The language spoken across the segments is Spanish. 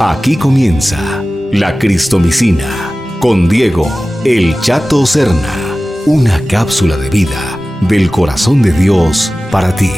Aquí comienza la Cristomicina con Diego El Chato Serna, una cápsula de vida del corazón de Dios para ti.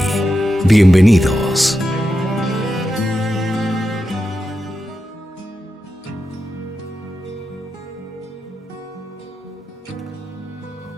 Bienvenidos.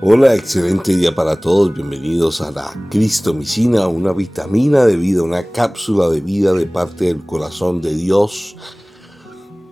Hola, excelente día para todos. Bienvenidos a la Cristomicina, una vitamina de vida, una cápsula de vida de parte del corazón de Dios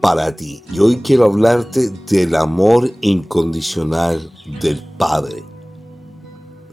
para ti. Y hoy quiero hablarte del amor incondicional del Padre.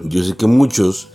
Yo sé que muchos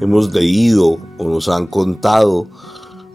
hemos leído o nos han contado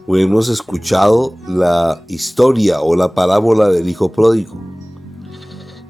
o hemos escuchado la historia o la parábola del Hijo Pródigo.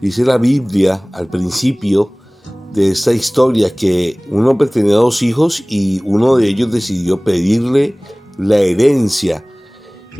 Dice la Biblia al principio de esta historia que un hombre tenía dos hijos y uno de ellos decidió pedirle la herencia.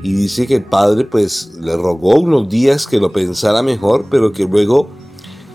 Y dice que el padre pues le rogó unos días que lo pensara mejor pero que luego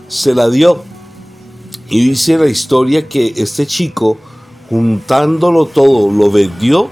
se la dio. Y dice la historia que este chico juntándolo todo lo vendió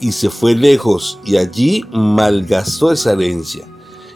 y se fue lejos y allí malgastó esa herencia.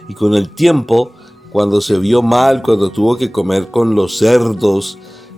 Y con el tiempo cuando se vio mal, cuando tuvo que comer con los cerdos,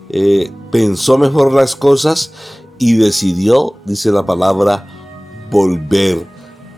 eh, pensó mejor las cosas y decidió, dice la palabra, volver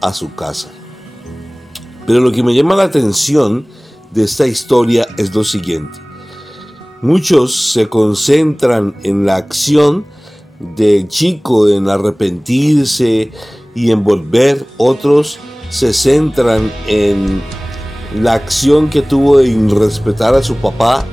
a su casa. Pero lo que me llama la atención de esta historia es lo siguiente. Muchos se concentran en la acción del chico, en arrepentirse y en volver. Otros se centran en la acción que tuvo de irrespetar a su papá.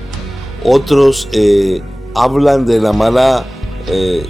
Otros eh, hablan de la mala, eh,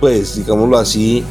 pues digámoslo así,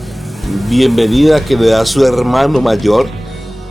bienvenida que le da su hermano mayor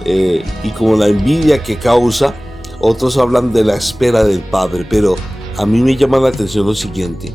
eh, y como la envidia que causa, otros hablan de la espera del padre, pero a mí me llama la atención lo siguiente.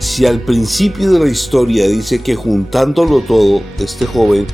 Si al principio de la historia dice que juntándolo todo, este joven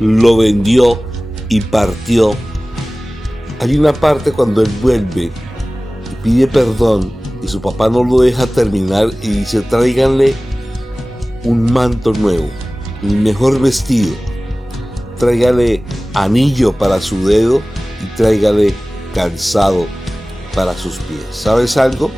lo vendió y partió, hay una parte cuando él vuelve y pide perdón y su papá no lo deja terminar y dice tráiganle un manto nuevo, el mejor vestido, tráigale anillo para su dedo y tráigale calzado para sus pies. ¿Sabes algo?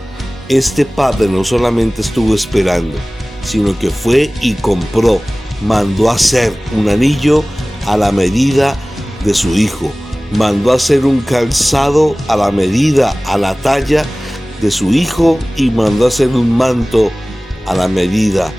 Este padre no solamente estuvo esperando, sino que fue y compró, mandó hacer un anillo a la medida de su hijo, mandó hacer un calzado a la medida, a la talla de su hijo y mandó a hacer un manto a la medida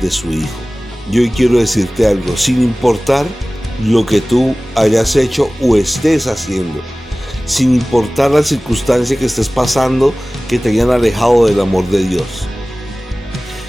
de su hijo. Yo quiero decirte algo, sin importar lo que tú hayas hecho o estés haciendo, sin importar la circunstancia que estés pasando que te hayan alejado del amor de Dios,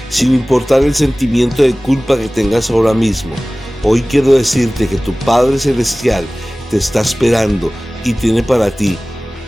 sin importar el sentimiento de culpa que tengas ahora mismo, hoy quiero decirte que tu Padre Celestial te está esperando y tiene para ti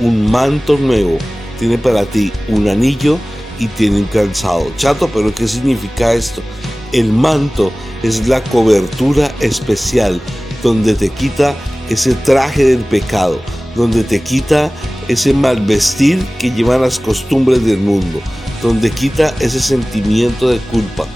un manto nuevo tiene para ti un anillo y tiene un calzado. Chato, pero ¿qué significa esto? El manto es la cobertura especial donde te quita ese traje del pecado, donde te quita ese mal vestir que llevan las costumbres del mundo, donde quita ese sentimiento de culpa.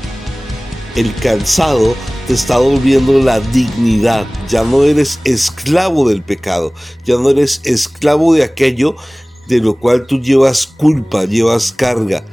El calzado te está volviendo la dignidad, ya no eres esclavo del pecado, ya no eres esclavo de aquello de lo cual tú llevas culpa, llevas carga.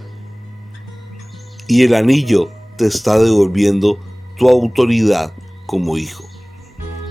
Y el anillo te está devolviendo tu autoridad como hijo.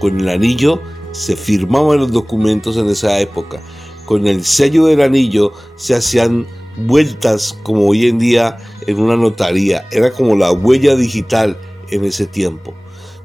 Con el anillo se firmaban los documentos en esa época. Con el sello del anillo se hacían vueltas como hoy en día en una notaría. Era como la huella digital en ese tiempo.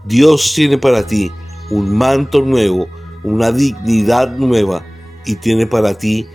Dios tiene para ti un manto nuevo, una dignidad nueva y tiene para ti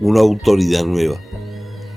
una autoridad nueva.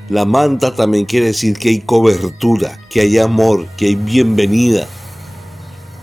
La manta también quiere decir que hay cobertura, que hay amor, que hay bienvenida.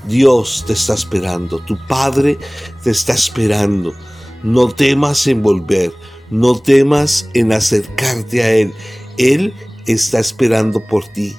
Dios te está esperando, tu Padre te está esperando. No temas en volver, no temas en acercarte a Él. Él está esperando por ti.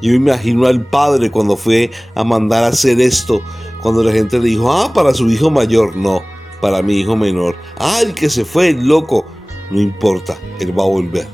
Yo imagino al Padre cuando fue a mandar a hacer esto, cuando la gente le dijo, ah, para su hijo mayor, no, para mi hijo menor. Ah, el que se fue, el loco, no importa, Él va a volver.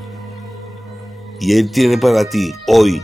Y Él tiene para ti hoy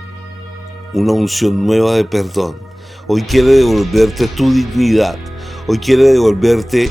una unción nueva de perdón. Hoy quiere devolverte tu dignidad. Hoy quiere devolverte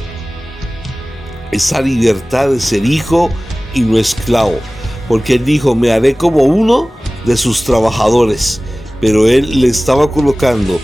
esa libertad de ser hijo y no esclavo. Porque él dijo, me haré como uno de sus trabajadores. Pero él le estaba colocando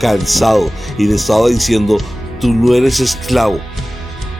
cansado y le estaba diciendo, tú no eres esclavo,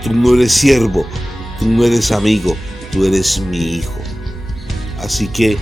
tú no eres siervo, tú no eres amigo, tú eres mi hijo. Así que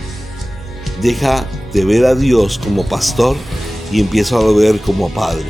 deja de ver a Dios como pastor y empieza a ver como padre,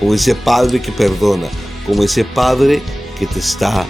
como ese padre que perdona, como ese padre que te está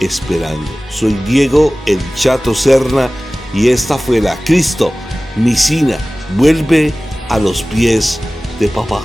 esperando. Soy Diego el Chato Serna y esta fue la Cristo Misina. Vuelve a los pies de papá.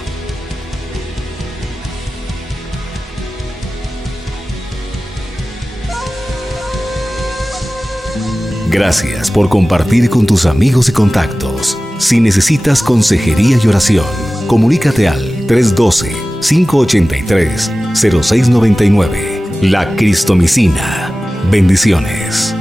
Gracias por compartir con tus amigos y contactos. Si necesitas consejería y oración, comunícate al 312-583-0699. La Cristomicina. Bendiciones.